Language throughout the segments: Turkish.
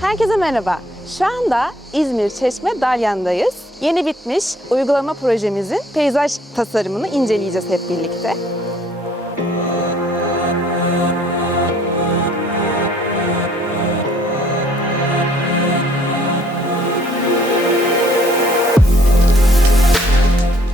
Herkese merhaba. Şu anda İzmir Çeşme Dalyan'dayız. Yeni bitmiş uygulama projemizin peyzaj tasarımını inceleyeceğiz hep birlikte.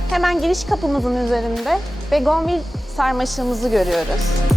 Hemen giriş kapımızın üzerinde begonvil sarmaşığımızı görüyoruz.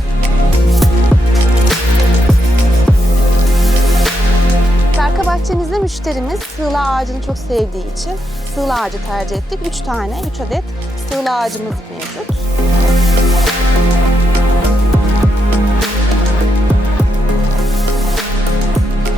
Bahçemizde müşterimiz sığla ağacını çok sevdiği için sığla ağacı tercih ettik. 3 tane, 3 adet sığla ağacımız mevcut.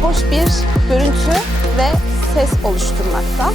Hoş bir görüntü ve ses oluşturmakta.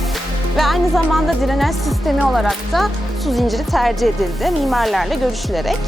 Ve aynı zamanda drenaj sistemi olarak da su zinciri tercih edildi mimarlarla görüşülerek.